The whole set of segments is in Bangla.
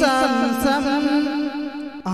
সমসম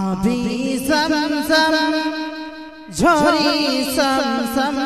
আবি সমসম ঝরি সমসম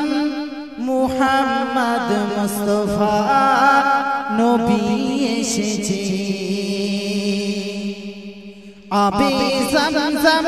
মুহাম্মদ মুস্তফা নবী এসেছে আবে জমজম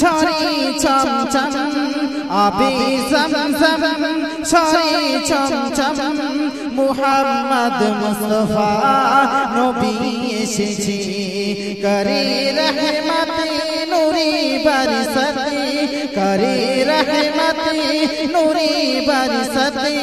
ঝরে চমচম আবে জমজম ঝরে চমচম মুহাম্মদ মুস্তফা নবী এসেছে। করে রহমতে নুরি বরসতে করে রহমতে নুরি বরসতে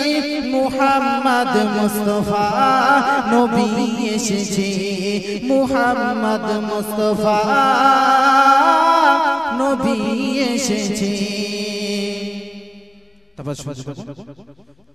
মুহাম্মদ মুস্তফা নবী এসেছে। মুহাম্মদ মুস্তফা নবী এসেছে।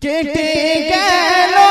گیلو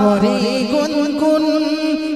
করে গুন গুন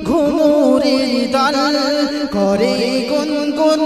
ঘুমোরে দল, করে গুন গুন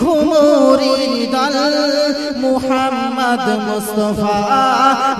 ঘুমোরে দল। মুহাম্মদ মুস্তফা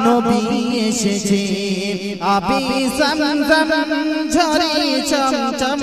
নবী এসেছে, আবি জমজম ঝরে চমচম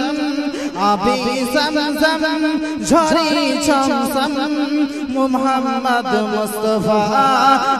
আবি জমজম, ঝরে চমচম, মুহাম্মদ মুস্তফা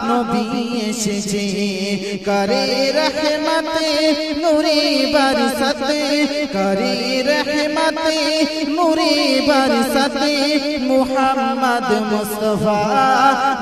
নবী এসেছে। করে রহমতে নূরে বরসতে, করে রহমতে নূরে বরসতে, মুহাম্মদ মুস্তফা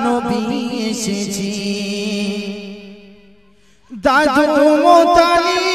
নবী এসেছে। দাদু মোতালি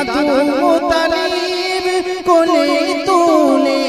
দাদু মোতালিব কোলে তুলে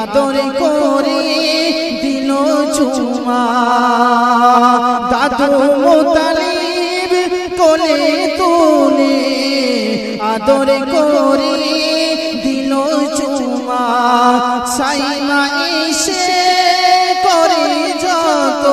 আদর করে দিল চুমা। দাদু মোতালিব কোলে তুলে আদর করে দিল চুমা। সাইমা এসে করে যত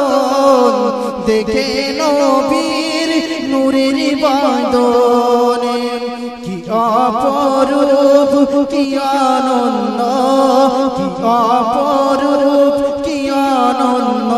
দেখে অপরূপ কি আনন্দ? কি অপরূপ কি আনন্দ?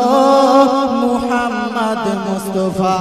মুহাম্মদ মুস্তফা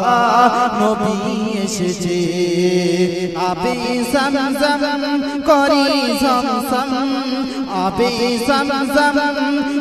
নবী এসেছে। আবে জমজম করি ঝমঝম আবে জমজম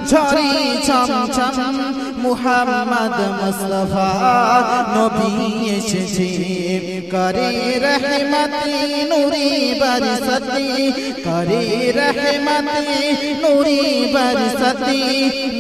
ঝরে মুহাম্মদ মুস্তফা, নবী এসেছে। করে রহমতে নূরে বরসতে, করে রহমতে নূরে বরসতে,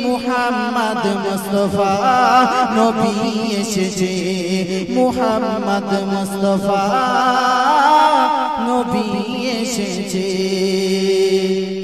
মুহাম্মদ মুস্তফা, নবী এসেছে। মুহাম্মদ মুস্তফা, নবী এসেছে।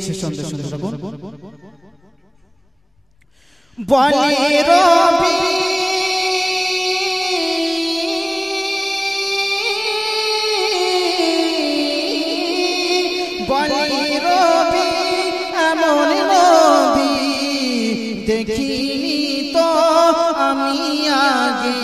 শেষ সন্দেশ শুনতে নবী দেখিনি তো আমি আগে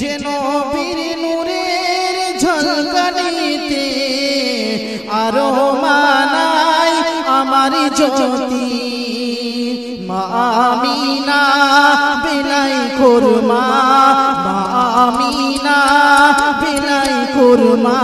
যে নবীর নূরের ঝলকানিতে আরও মানাই আমার জ্যোতি মা আমিনা বিলাই কুরমা বামিনা বিলাই কুরমা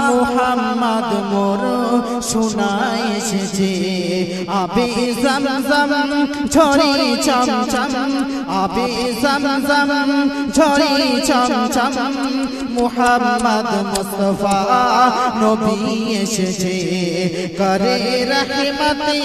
মুহাম্মদ মোর শোনায় এসেছে। আবে জমজম ঝরে চমচম। আবে জমজম ঝরে চমচম। মুহাম্মদ মুস্তফা নবী এসেছে। করে রহমতে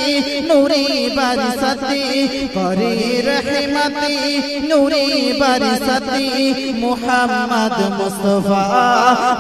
নূরে বরসতে, করে রহমতে নূরে বরসতে মুহাম্মদ মুস্তফা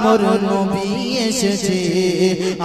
মোর নবী এসেছে।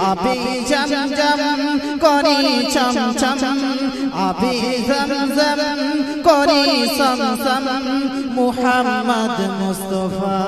আবে চম করি চম আবি জম করি মুহাম্মদ মুস্তফা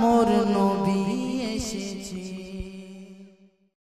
মোর নূর